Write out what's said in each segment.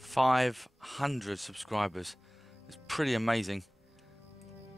500 subscribers. It's pretty amazing.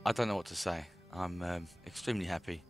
I don't know what to say. I'm um, extremely happy.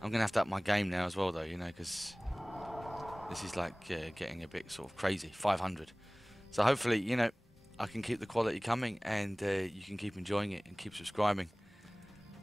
I'm going to have to up my game now as well, though, you know, because this is like uh, getting a bit sort of crazy. 500. So hopefully, you know, I can keep the quality coming and uh, you can keep enjoying it and keep subscribing.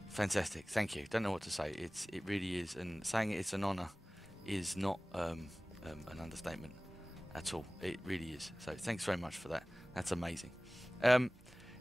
Fantastic. Thank you. Don't know what to say. It's It really is. And saying it's an honour is not um, um, an understatement at all. It really is. So thanks very much for that. That's amazing. Um,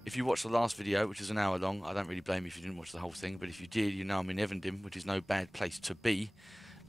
if you watched the last video, which is an hour long, I don't really blame you if you didn't watch the whole thing. But if you did, you know I'm in Evendim, which is no bad place to be.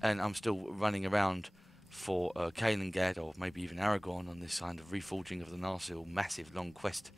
And I'm still running around for uh, Gad or maybe even Aragorn on this kind of reforging of the Narsil massive long quest.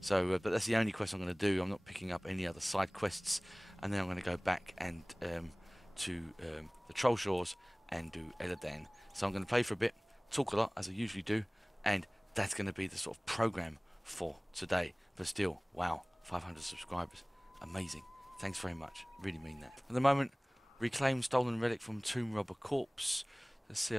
So, uh, but that's the only quest I'm going to do. I'm not picking up any other side quests. And then I'm going to go back and um, to um, the Trollshaws and do Elladan. So I'm going to play for a bit, talk a lot as I usually do, and that's going to be the sort of program for today. But still, wow, 500 subscribers, amazing. Thanks very much, really mean that. At the moment, reclaim stolen relic from Tomb Robber Corpse. Let's see,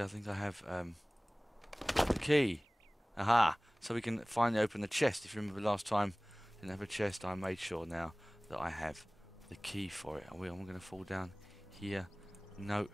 I think I have um, the key. Aha! So we can finally open the chest. If you remember last time, didn't have a chest. I made sure now that I have the key for it. Are we? I'm going to fall down here. No.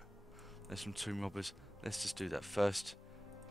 There's some tomb robbers. Let's just do that first.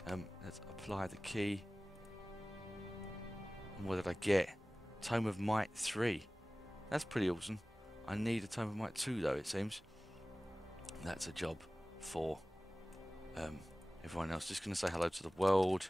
Um, let's apply the key. And what did I get? Tome of Might 3. That's pretty awesome. I need a Tome of Might 2 though, it seems. That's a job for um, everyone else. Just going to say hello to the world.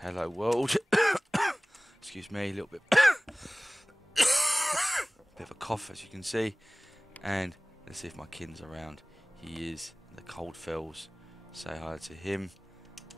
Hello world. Excuse me, a little bit. bit of a cough as you can see. And let's see if my kin's around. He is the Cold Fells. Say hi to him.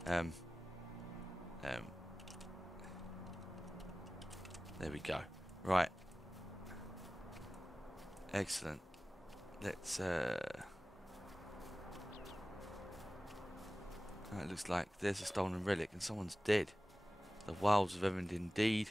Um, um, there we go. Right. Excellent. Let's. Uh, it looks like there's a stolen relic and someone's dead. The Wilds of Evend indeed.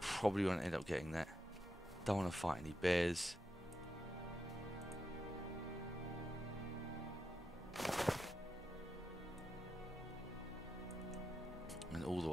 Probably won't end up getting that. Don't want to fight any bears.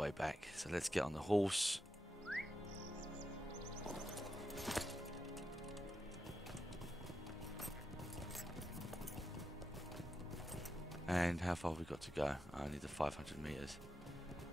Way back. So let's get on the horse. And how far have we got to go? I need the 500 metres.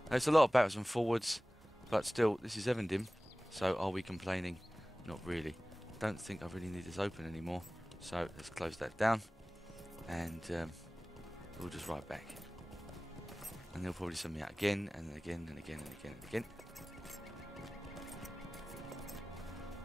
There's a lot of backwards and forwards, but still, this is Evendim, so are we complaining? Not really. Don't think I really need this open anymore, so let's close that down, and um, we'll just ride back. And they'll probably send me out again, and again, and again, and again, and again.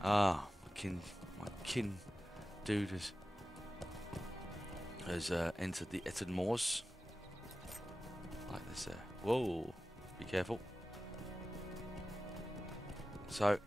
Ah, my kin, my kin dude has has uh, entered the Etten Moors. Like this there. Whoa, be careful. So,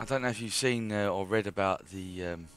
I don't know if you've seen uh, or read about the um,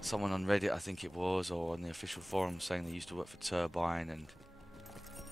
someone on Reddit, I think it was, or on the official forum saying they used to work for Turbine and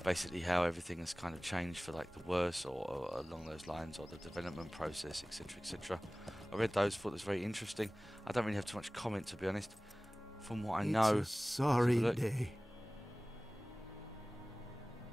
basically how everything has kind of changed for like the worse or, or along those lines or the development process, etc., etc. I read those, thought it was very interesting. I don't really have too much comment to be honest. From what I it's know, sorry day.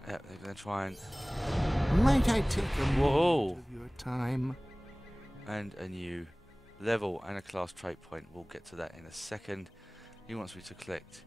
Yeah, they're to try and. Might I take a Whoa. moment of your time? And a new level and a class trait point. We'll get to that in a second. He wants me to collect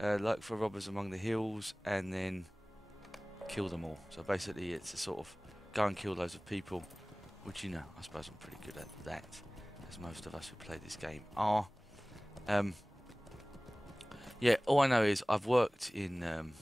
uh, like for robbers among the hills and then kill them all. So basically, it's a sort of go and kill loads of people, which you know, I suppose I'm pretty good at that, as most of us who play this game are. Um, yeah, all I know is I've worked in um,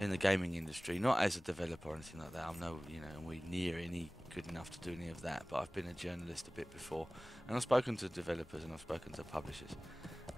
in the gaming industry, not as a developer or anything like that. I'm no, you know, we near any good enough to do any of that. But I've been a journalist a bit before, and I've spoken to developers and I've spoken to publishers,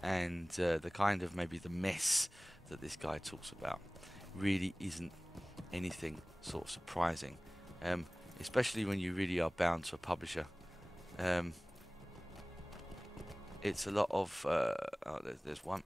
and uh, the kind of maybe the mess that this guy talks about really isn't anything sort of surprising, um, especially when you really are bound to a publisher. Um, it's a lot of uh, oh, there's, there's one.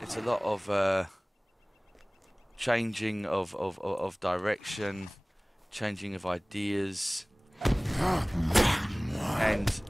It's a lot of uh, changing of, of, of, direction, changing of ideas, and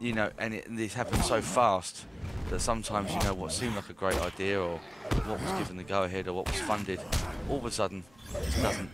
you know, and it, this happens so fast that sometimes you know what seemed like a great idea or what was given the go-ahead or what was funded, all of a sudden it doesn't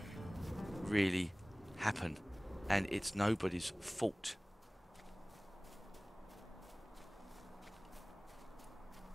really happen, and it's nobody's fault.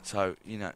So you know,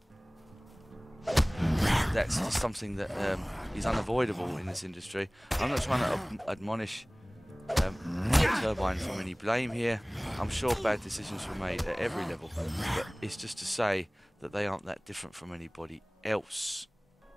that's just something that um, is unavoidable in this industry. I'm not trying to admonish um, Turbine from any blame here. I'm sure bad decisions were made at every level, but it's just to say that they aren't that different from anybody else.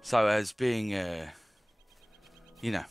So as being, uh, you know,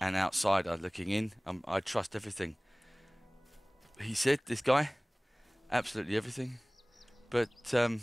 an outsider looking in, um, I trust everything. He said, this guy, absolutely everything. But, um,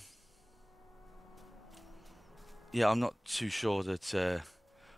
yeah, I'm not too sure that uh,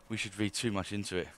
we should read too much into it,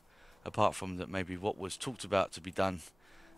apart from that maybe what was talked about to be done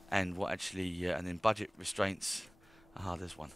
and what actually, uh, and then budget restraints. Ah, there's one.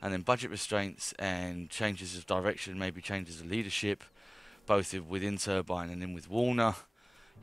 And then budget restraints and changes of direction, maybe changes of leadership, both within Turbine and then with Warner.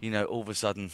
You know, all of a sudden,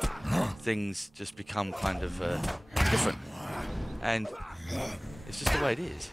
things just become kind of uh, different. And it's just the way it is.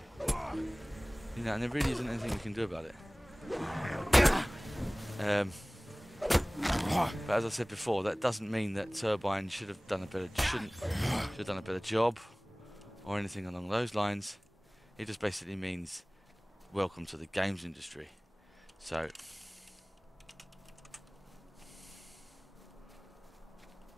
You know, and there really isn't anything we can do about it. Um, but as I said before, that doesn't mean that Turbine should have done a better shouldn't should have done a better job or anything along those lines. It just basically means welcome to the games industry. So I'm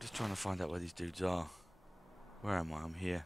just trying to find out where these dudes are. Where am I? I'm here.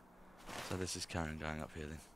So this is Karen going up here then.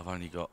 I've only got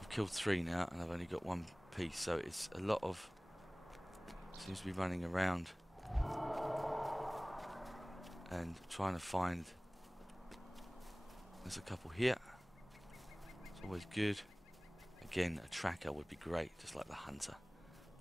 I've killed three now and I've only got one piece so it's a lot of seems to be running around and trying to find there's a couple here. It's always good. Again a tracker would be great just like the hunter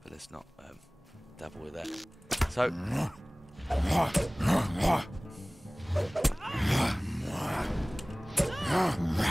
but let's not um, dabble with that. So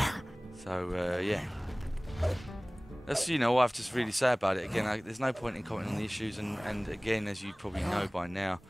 so, uh, yeah. That's, you know, what I have to really say about it. Again, I, there's no point in commenting on the issues, and, and again, as you probably know by now,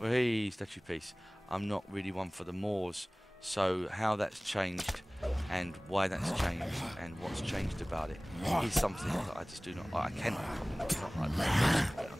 well, hey, statue piece, I'm not really one for the Moors. So, how that's changed and why that's changed and what's changed about it is something that I just do not, I cannot comment. Not like.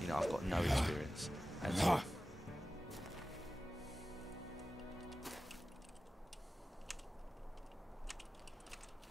You know, I've got no experience.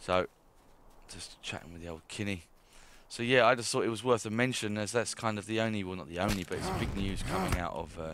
So, just chatting with the old Kinney. So yeah, I just thought it was worth a mention as that's kind of the only, well not the only, but it's big news coming out of uh,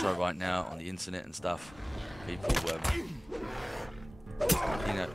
show right now on the internet and stuff. People, um, you know.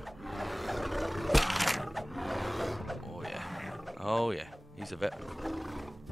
Oh yeah, oh yeah, he's a vet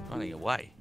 running away.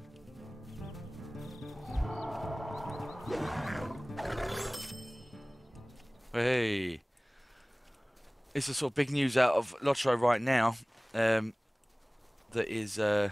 Hey it's the sort of big news out of Lotro right now um, that is, uh,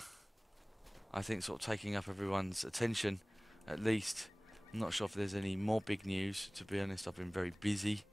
I think, sort of taking up everyone's attention, at least. I'm not sure if there's any more big news, to be honest. I've been very busy.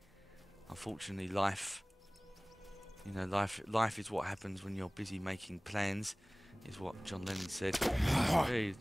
Unfortunately, life, you know, life, life is what happens when you're busy making plans, is what John Lennon said. hey.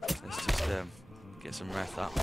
Let's just um, get some wrath up,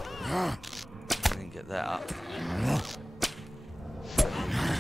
and then get that up.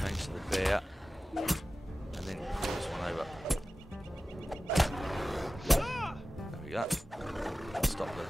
Change to the bear. And then this one over. There we go. Stop the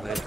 bleed.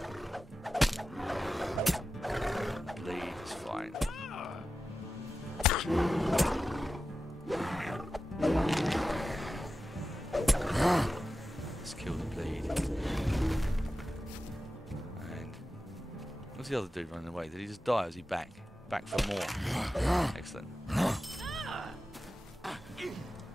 Bleed is fine. Let's kill the bleed. And what's the other dude running away? Did he just die? Or is he back? Back for more. Excellent.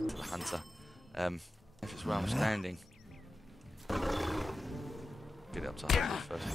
The hunter. Um, if it's where I'm standing. Get up to 100 first.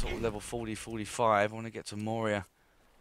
Sort of level 40, 45. I want to get to Moria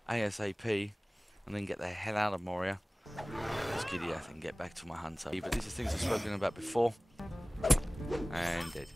ASAP and then get the hell out of Moria. Just giddy and get back to my hunter. But these are things I've spoken about before. And dead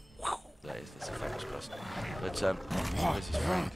that is, that's a famous person. But, um, where's his friend?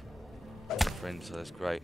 Friend, so that's great.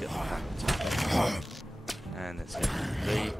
Get And let's get the.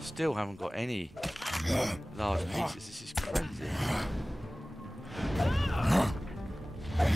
Still haven't got any large pieces. This is crazy. On.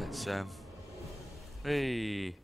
Let's um. Hey,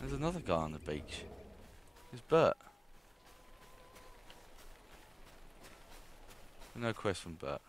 there's another guy on the beach. It's Bert. No quest from Bert.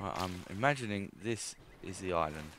Right, I'm imagining this is the island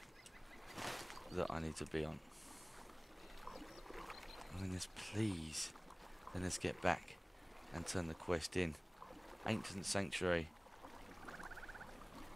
that I need to be on. And then let's please, then let's get back and turn the quest in. Ancient Sanctuary.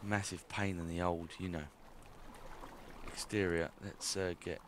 Massive pain in the old, you know. Exterior. Let's uh, get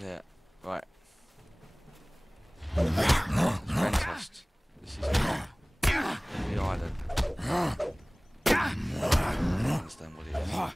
there. Rentost. This is the island. Understand what it is. I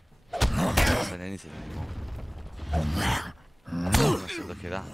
don't understand that.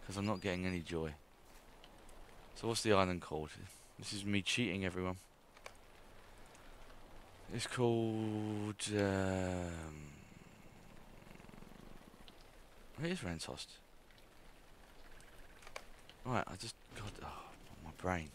Because I'm not getting any joy. So what's the island called? This is me cheating everyone. It's called... Um, where is Rentost? Right, I just got oh, my brain.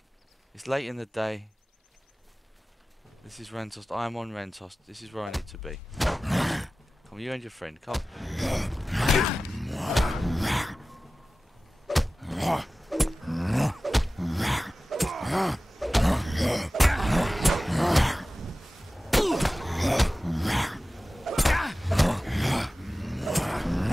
It's late in the day. This is Rentost. I am on Rentost. This is where I need to be. Come, you and your friend. Come.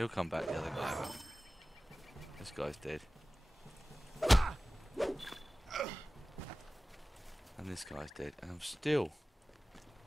He'll come back, the other guy will. This guy's dead. And this guy's. And I'm still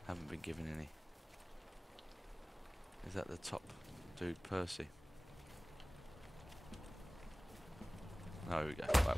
haven't been given any. Is that the top dude, Percy? Oh, here we go. Right,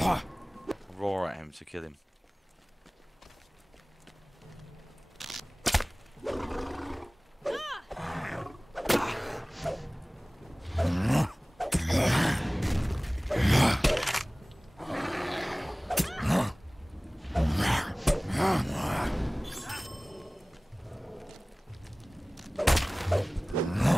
well. Roar at him to kill him.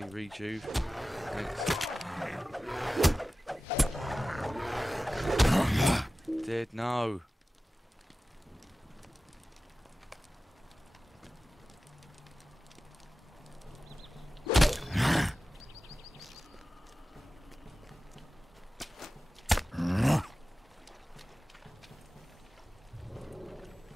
Rejuve. Next.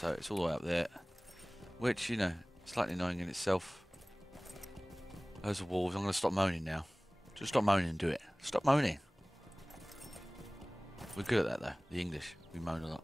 So it's all the way up there. Which, you know, slightly annoying in itself. Those are walls. I'm going to stop moaning now. Just stop moaning and do it. Stop moaning. We're good at that though. The English, we moan a lot.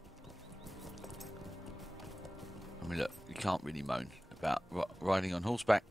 I mean, look, you can't really moan about riding on horseback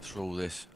through all this.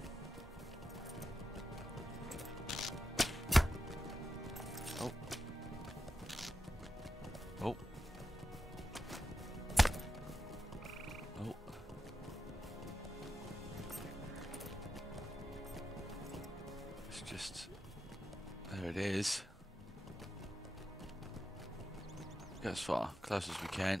As far, close as we can,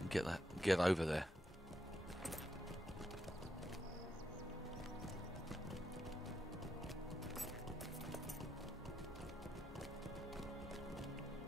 and get that, get over there.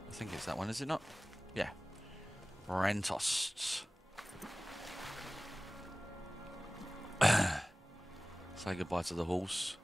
I think it's that one, is it not? Yeah. Rentos. Say goodbye to the horse.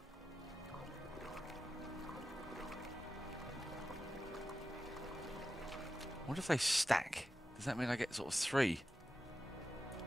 Wonder if they stack. Does that mean I get sort of three?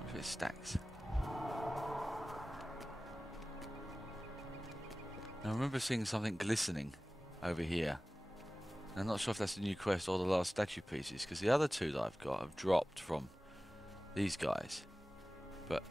If it stacks? I remember seeing something glistening over here. I'm not sure if that's the new quest or the last statue pieces, because the other two that I've got have dropped from these guys. But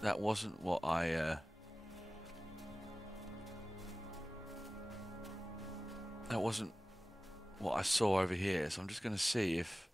that wasn't what I... Uh, that wasn't what I saw over here, so I'm just going to see if...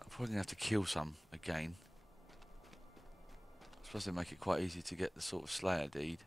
I'm probably going to have to kill some again. I suppose they make it quite easy to get the sort of Slayer deed.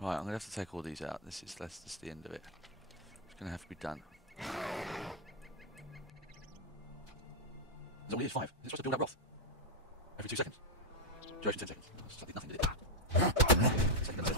Right, I'm going to have to take all these out. This is that's just the end of it. It's going to have to be done. It is five. It's supposed to build up wrath. Every two seconds. Duration ten seconds. That's something nothing did it. Second episode.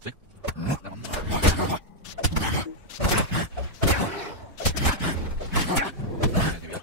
See? That one. There we go.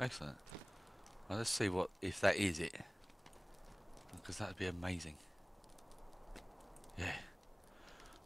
Excellent. Let's see what if that is it, because that'd be amazing. Yeah.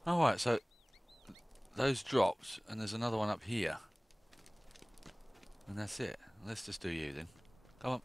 All right, so those dropped, and there's another one up here, and that's it. Let's just do you then. Come on.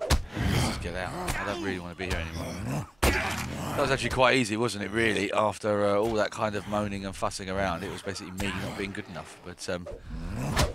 Let's just get out. I don't really want to be here anymore. That was actually quite easy, wasn't it? Really, after uh, all that kind of moaning and fussing around, it was basically me not being good enough. But um,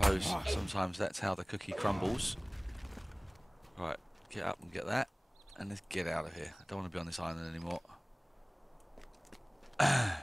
suppose sometimes that's how the cookie crumbles. Right, get up and get that, and let's get out of here. I don't want to be on this island anymore.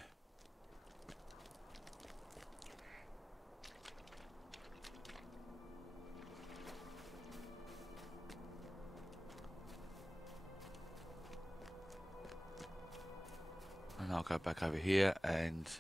And I'll go back over here and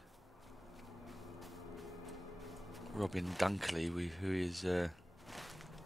Robin Dunkley, we, who is uh,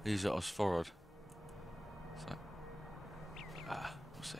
who's at Ost Forod. So, ah, we'll see.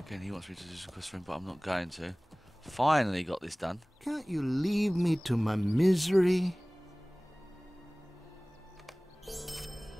Again, he wants me to do some quest for him, but I'm not going to. Finally got this done. Can't you leave me to my misery?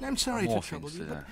I'm sorry to trouble you, but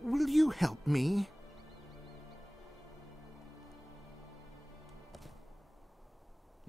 will you help me?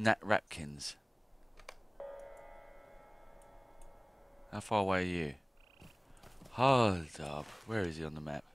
Nat Rapkins. How far away are you? Hold up. Where is he on the map?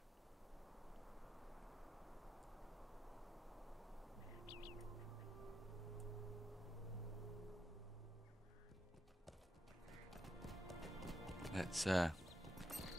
Let's uh,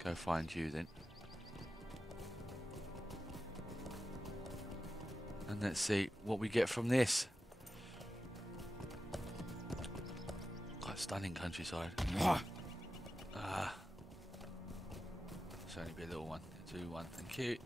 go find you then. And let's see what we get from this. Stunning countryside. Ah. ah. It's only be a little one. Two, one, thank you.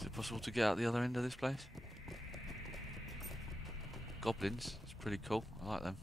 Is it possible to get out the other end of this place? Goblins, it's pretty cool, I like them.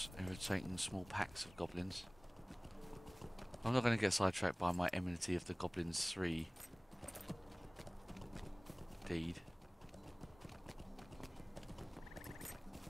Those irritating small packs of goblins. I'm not going to get sidetracked by my enmity of the Goblins 3 deed.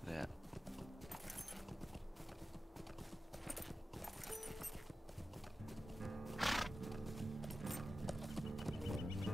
There.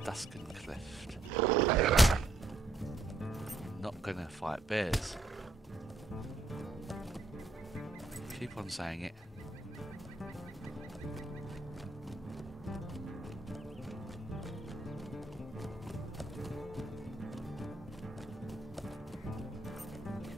Dusken Cleft. Not gonna fight bears. Keep on saying it.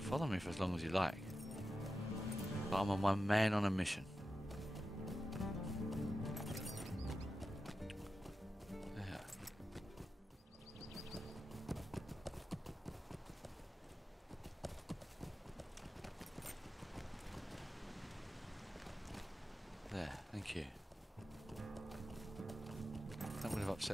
Follow me for as long as you like. But I'm a one man on a mission.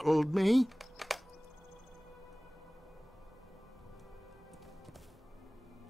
Startled me.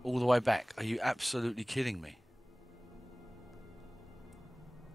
All the way back. Are you absolutely kidding me?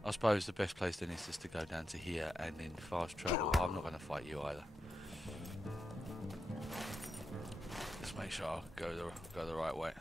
I suppose the best place then is just to go down to here and then fast travel. I'm not going to fight you either. Just make sure I go the go the right way.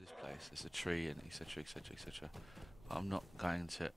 This place, there's a tree and etc. etc. etc. I'm not going to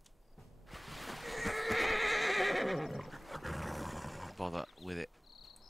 bother with it.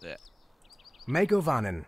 There. Megovanen.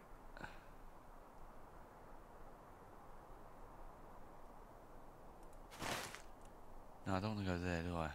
No, I don't want to go there, do I?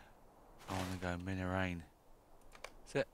I want to go Minerain. That's it.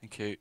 Thank you.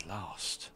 At last.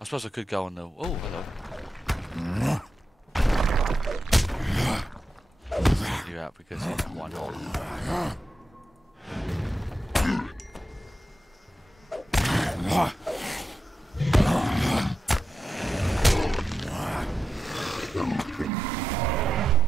I suppose I could go on the. Oh, hello. You out because it's one on.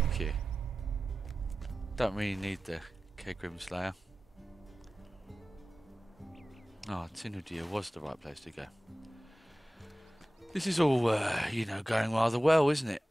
Thank you. Don't really need the Kegrim Slayer. Oh, Tinnudir was the right place to go. This is all, uh, you know, going rather well, isn't it?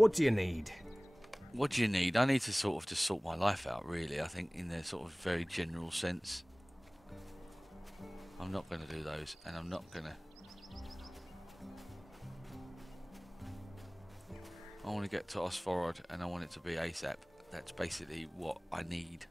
What do you need? What do you need? I need to sort of just sort my life out, really. I think, in the sort of very general sense. I'm not going to do those, and I'm not going to. I want to get to Ost Forod, and I want it to be ASAP. That's basically what I need.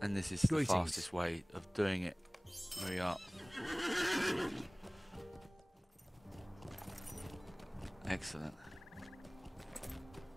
And this is Greetings. the fastest way of doing it. Hurry up. Excellent.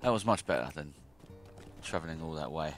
That was much better than travelling all that way.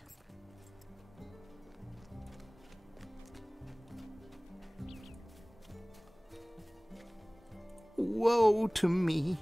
Woe to me.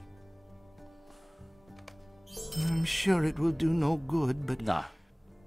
I'm sure it will do no good, but No,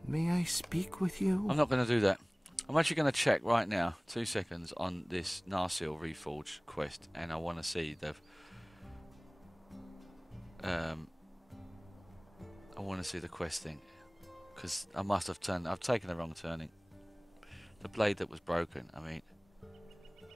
may I speak with you? I'm not going to do that. I'm actually going to check right now, two seconds, on this Narsil Reforged quest, and I want to see the. Um, I want to see the quest thing, because I must have turned. I've taken the wrong turning. The blade that was broken. I mean,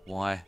why?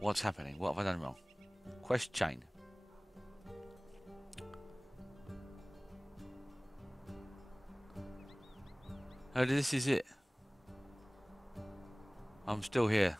What's happening? What have I done wrong? Quest chain. Oh, this is it. I'm still here.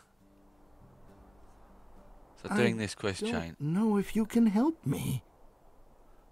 So doing I this quest don't chain. know if you can help me.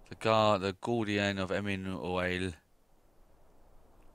The guard, the guardian of Emyn Uial.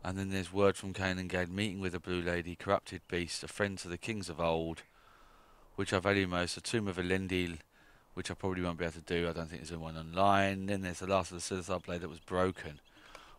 And then there's word from Canaan meeting with the Blue Lady, corrupted beast, a friend to the kings of old, which I value most, the tomb of Elendil, which I probably won't be able to do. I don't think there's one online. Then there's the last of the Scimitar blade that was broken.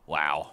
Wow.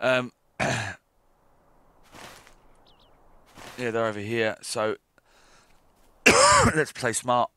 Um. yeah, they're over here. So let's play smart.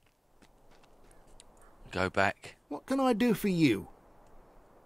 Go back. What can I do for you?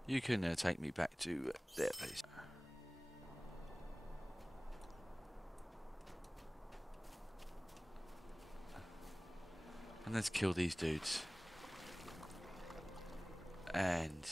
You can uh, take me back to uh, there, please. And let's kill these dudes. And...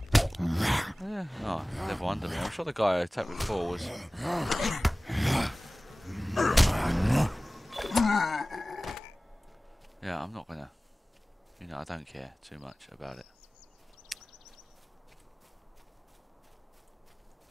Yeah, oh, never under me. I'm sure the guy I attacked before was... Yeah, I'm not gonna... You know, I don't care too much about it.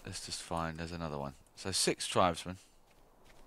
Let's just find... There's another one. So six tribesmen.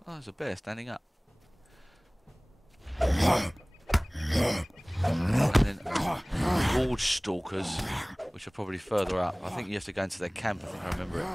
Oh, there's a bear standing up. And then uh, gorge stalkers, which are probably further up. I think you have to go into their camp. I think I remember it.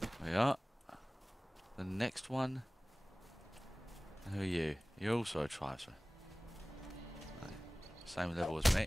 There we are. The next one. Who are you? You're also a tribesman. Same level as me.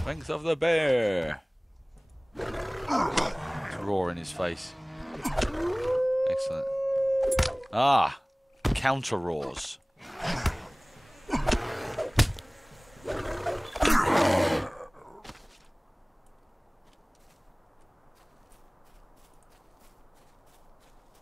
Strength of the bear. Roar in his face. Excellent. Ah, counter roars.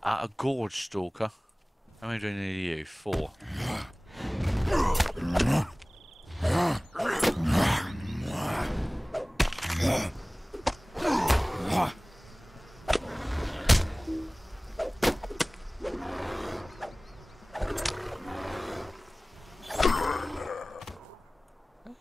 Uh, a gorge stalker. How many do I need you? Four.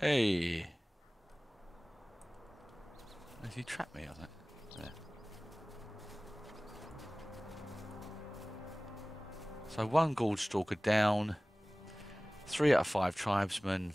Hey. Has he trapped me on it? There. So one gorge stalker down. Three out of five tribesmen.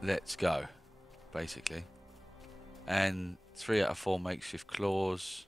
Let's go, basically. And three out of four makeshift claws.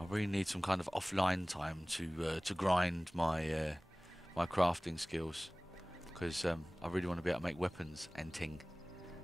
I really need some kind of offline time to uh, to grind my uh, my crafting skills because um, I really want to be able to make weapons and ting.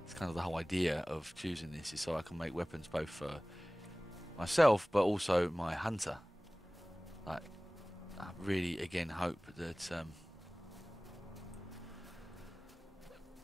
It's kind of the whole idea of choosing this is so I can make weapons both for myself but also my hunter. Like, I really again hope that um,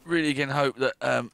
really again hope that um,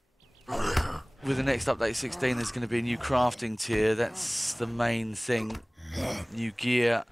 with the next update 16 there's going to be a new crafting tier. That's the main thing. New gear,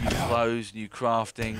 new clothes, new crafting.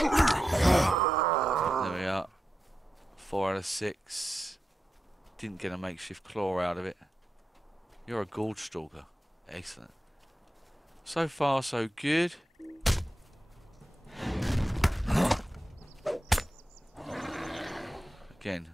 There we are. Four out of six. Didn't get a makeshift claw out of it. You're a gorge stalker. Excellent. So far, so good. Again.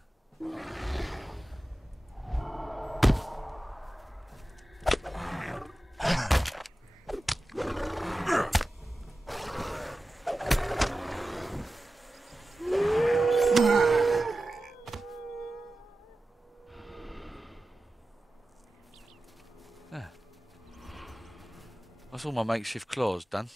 All my makeshift claws done.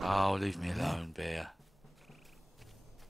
Oh, leave me alone, bear.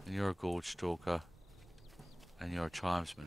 And you're a gorge stalker. And you're a tribesman.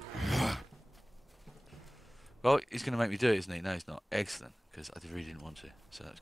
well, he's going to make me do it, isn't he? No, he's not. Excellent, because I really didn't want to. So that's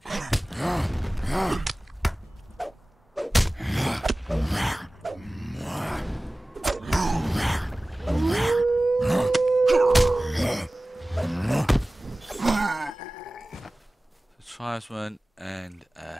good. And uh,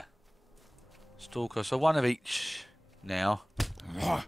stalker. So one of each now,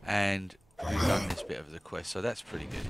and we've done this bit of the quest, so that's pretty good.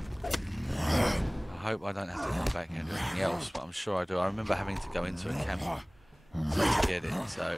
I hope I don't have to come back and do anything else, but I'm sure I do. I remember having to go into a camp to get it, so.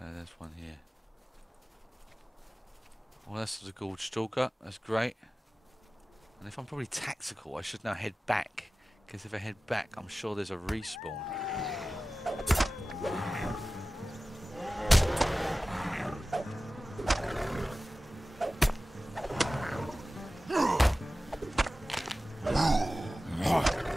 Uh, there's one here. Well, is a gorge stalker. That's great. And if I'm probably tactical, I should now head back. Because if I head back, I'm sure there's a respawn.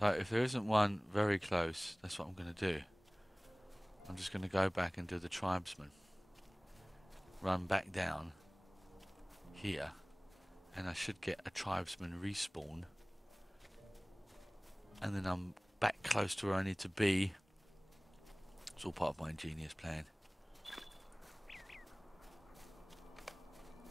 So if there isn't one very close, that's what I'm going to do. I'm just going to go back and do the tribesman. Run back down here. And I should get a tribesman respawn. And then I'm back close to where I need to be. It's all part of my ingenious plan.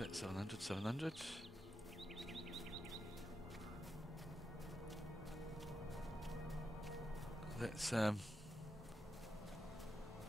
That 700, 700? Let's, um...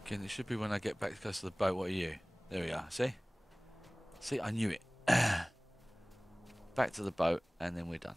Again, it should be when I get back close to the boat. What are you? There we are. See? See, I knew it. back to the boat, and then we're done.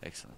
Excellent.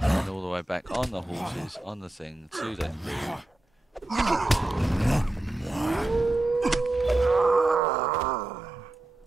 And all the way back on the horses, on the thing, to the...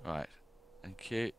Right. Cute.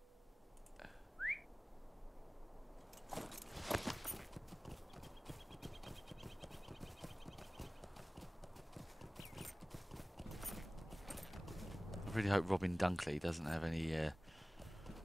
I really hope Robin Dunkley doesn't have any uh,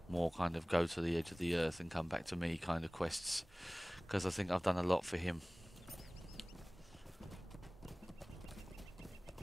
more kind of go to the edge of the earth and come back to me kind of quests because I think I've done a lot for him.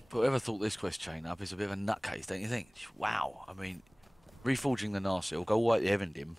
But whoever thought this quest chain up is a bit of a nutcase, don't you think? Wow, I mean, reforging the Narsil, go all the Evendim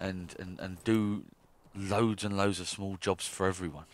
and, and, and do loads and loads of small jobs for everyone.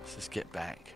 Let's just get back.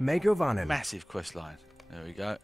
Megovanen. Massive quest line. There we go.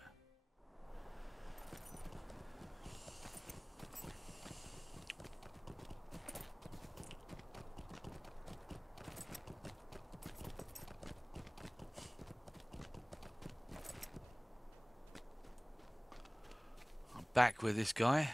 Back with this guy.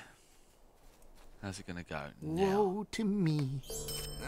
How's it going to go now? Woe to me.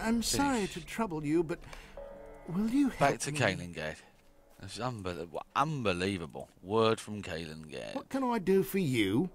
I'm sorry to trouble you, but will you help Back to me? Calenglad. That's unbelievable. Unbelievable. Word from Calenglad. What can I do for you?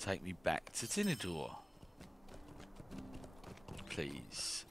Take me back to Tinnudir. Please.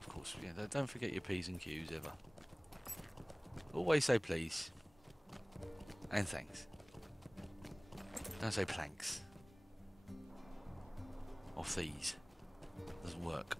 Of course, yeah, don't- don't forget your P's and Q's ever. Always say please. And thanks. Don't say planks. Or these. Doesn't work.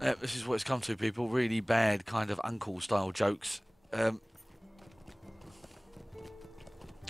Uh, this is what it's come to, people. Really bad kind of uncle style jokes. Um,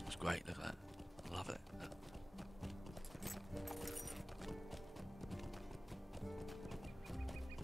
it's great. Look at that. I love it.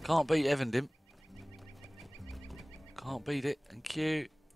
Can't beat Evendim. Can't beat it. And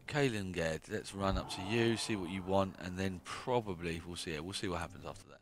Q, Calenglad. Let's run up to you, see what you want, and then probably we'll see. We'll see what happens after that.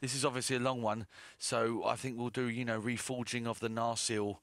This is obviously a long one, so I think we'll do you know reforging of the Narsil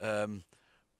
um,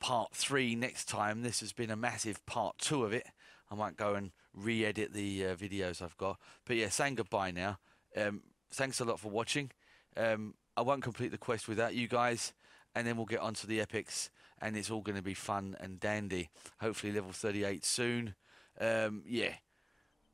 part three next time. This has been a massive part two of it. I might go and re-edit the uh, videos I've got. But yeah, saying goodbye now. Um, thanks a lot for watching. Um, I won't complete the quest without you guys, and then we'll get onto the epics, and it's all going to be fun and dandy. Hopefully, level 38 soon. Um, yeah.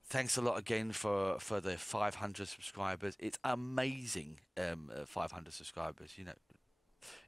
Thanks a lot again for, for the 500 subscribers. It's amazing, um, uh, 500 subscribers. You know,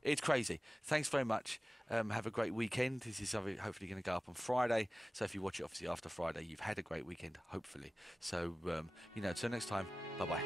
it's crazy. Thanks very much. Um, have a great weekend. This is hopefully going to go up on Friday. So if you watch it obviously after Friday, you've had a great weekend, hopefully. So, um, you know, until next time, bye bye.